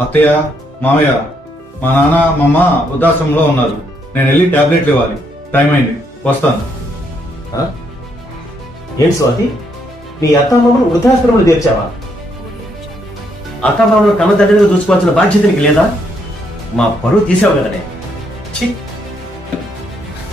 అత్తయ్య మామయ్య మా నాన్న మా అమ్మ వృద్ధాశ్రమంలో ఉన్నారు. నేను వెళ్ళి టాబ్లెట్లు ఇవ్వాలి. టైం అయింది. వస్తాను? ఏంటి స్వాతి? మీ అత్తమామను వృద్ధాశ్రమంలో చేర్చావా? అత్తమామను కన్న తండ్రిగా చూసుకోవాల్సిన బాధ్యత నీకు లేదా? మా పరువు తీసావు కదనే. ఛీ!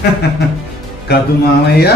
కదు మామయ్య.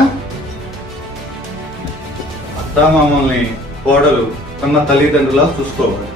అత్త మామల్ని కోడలు కన్న తల్లిదండ్రులా చూసుకోవాలి.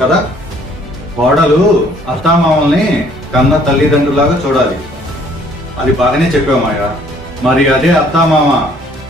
కదా? కోడలు అత్తామామల్ని కన్న తల్లిదండ్రులాగా చూడాలి. అది బాగానే చెప్పామయ్యా మరి అదే అత్తామామ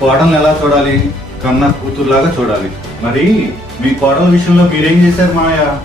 కోడల్ని ఎలా చూడాలి? కన్న కూతురులాగా చూడాలి. మరి మీ కోడల విషయంలో మీరేం చేశారు మాయా?